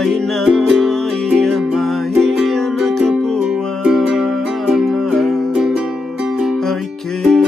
haina ya mai ana kapua ana haike